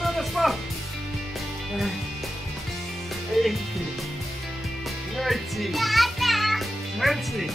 Banana smak! Pięknie. Leci. Leci.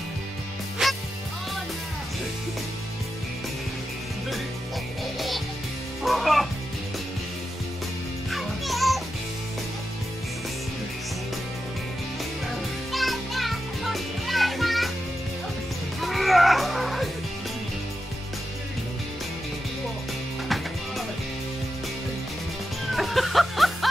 O!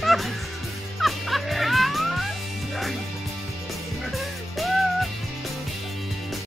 Yes.